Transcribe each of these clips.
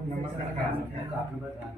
านกราบท่านประธาน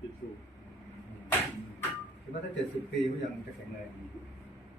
คิดดูคิดว่าถ้าเจ็ดสิบปีก็ยังจะแข็งแรง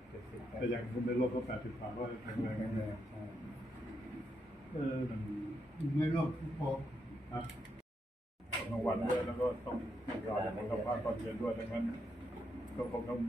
เจ็ดสิบแต่อย่างคุณในโลกก็แปดสิบสามร้อยแข็งแรงแข็งแรงใช่เออไม่รอบพอนะกลางวันด้วยแล้วก็ต้องต้องรออย่างทำภาคตอนเย็นด้วยดังนั้นก็คงต้อง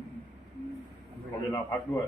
ขอเวลาพักด้วย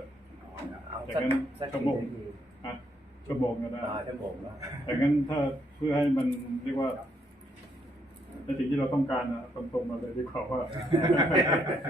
เอาอย่าสักงนั้นสักชั่วกี่โมงนาทีนะ ชั่วโมงก็ได้อ่าชั่วโมงแล้วแต่งั้นถ้าเพื่อให้มันเรียกว่าในสิ่งที่เราต้องการนะตรงๆมาเลยดีกว่าว่า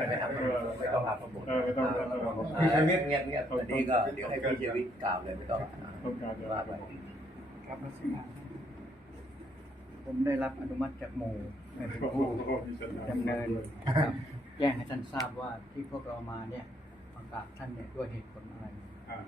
ไม่ทำไม่ต้องหาข้อมูลเออไม่ต้องหาข้อมูลอ่าเงียบเงียบเงียบอันนี้ก็เดี๋ยวให้พี่เจวิทกล่าวเลยไม่ต้องต้องการจะว่าไปครับผมได้รับอนุมัติจากหมู่ให้เป็นโอ้โหผู้มีสัญญาณดำเนินครับแจ้งให้ท่านทราบว่าที่พวกเรามาเนี่ยมากราบท่านเนี่ยด้วยเหตุผลอะไรอ่า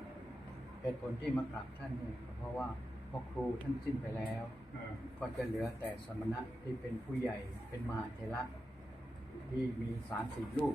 เหตุผลที่มากราบท่านเนี่ยก็เพราะว่าพ่อครูท่านสิ้นไปแล้ว ก็จะเหลือแต่สมณะที่เป็นผู้ใหญ่เป็นมหาเถระที่มีสามสี่รูป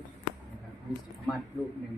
นะครับมีสิทธมัตรูปหนึ่ง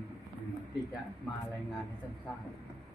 ที่จะมารายงานให้ท่านทราบ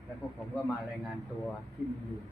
แล้วพวกผมก็มารายงานตัวที่มีอยู่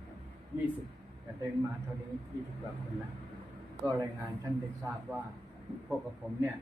ยี่สิบแต่เดินมาเท่านี้ยี่สิบกว่าคนนะก็รายงานท่านได้ทราบว่าพวกกับผมเนี่ย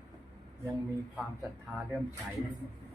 ยังมีความศรัทธาเริ่อมใส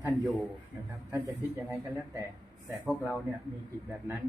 ท่านอยู่นะครับ ท่านจะคิดยังไงก็แล้วแต่ แต่พวกเราเนี่ยมีจิตแบบนั้น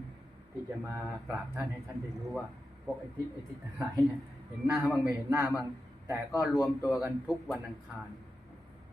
ที่จะมากราบท่านให้ท่านได้รู้ว่า พวกไอ้ทิศไอ้ทิศทั้งหลายเนี่ยเห็นหน้าบ้างไม่เห็นหน้าบ้างแต่ก็รวมตัวกันทุกวันอังคาร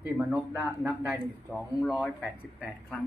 ที่มานบได้นับได้ในสองร้อยแปดสิบแปดครั้ง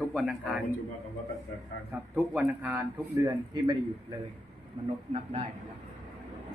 ทุกวันอังคารปัจจุบันของเราแต่แต่ทางครับ ทุกวันอังคารทุกเดือนที่ไม่ได้หยุดเลยมานบนับได้นะครับ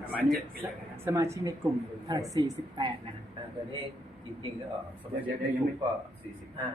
ประมาณเจ็ดปีนะสมาชิกในกลุ่มทั้งหมด48นะฮะอ่าตัวนี้จริงๆก็สมาชิกในกลุ่มก็สี่สิบห้า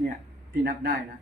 เนี่ยที่นับได้นะ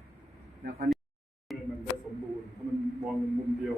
แล้วคราวนี้มันได้สมบูรณ์ถ้ามันมองมุมเดียว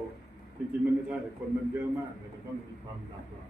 จริงๆมันไม่ใช่แต่คนมันเยอะมากเลยมันต้องมีความหลากหลาย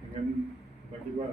ดังนั้นเราคิดว่า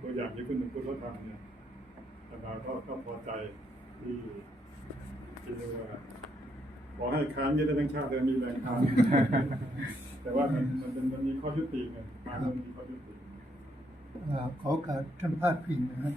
ตัวอย่างที่คุณหนึ่งคุณเขาทำเนี่ยอาจารย์ก็ก็พอใจที่ที่เรียกว่า ขอให้ค้านยึดได้ทั้งชาติแต่มีแรงค้านแต่ว่ามันมันเป็นมันมีข้อยุติไงการมันมีข้อยุติอ่าขอโอกาสท่านพาดพิงนะครับ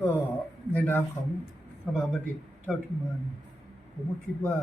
ก็ในนามของสภาบัณฑิตเท่าที่มาเนี่ยผมก็คิดว่า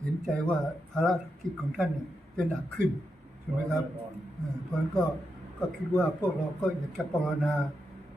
เห็นใจว่าภารกิจของท่านเนี่ยจะหนักขึ้นใช่ไหมครับอ่าเพราะฉะนั้นก็ก็คิดว่าพวกเราก็อยากจะปรารถนา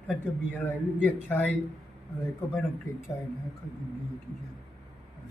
ท่านจะมีอะไรเรียกใช้อะไรก็ไม่ต้องเกรงใจนะก็ยินดีที่จะ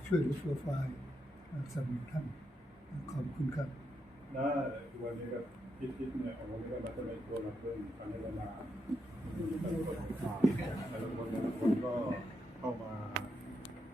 ช่วยเหลือตัวฝ่ายอ่าสนับสนุนท่านขอบคุณครับได้วันนี้ก็คิดคิดๆเนี่ยวันนี้ก็มาจะในตัวเราเพิ่มการพัฒนาแต่ละคนแต่ละคนแต่ละคนก็เข้ามา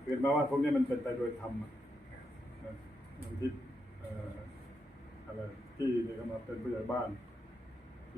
เรียนมาว่าพวกนี้มันเป็นไปโดยธรรมอะนะมันที่เอ่ออะไรที่เนี่ยก็มาเป็นผู้ใหญ่บ้าน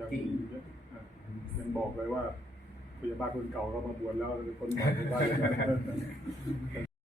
ยังยังบอกเลยว่าผู้ใหญ่บ้านคนเก่าก็มาบวชแล้วเป็นคนใหม่ไม่ได้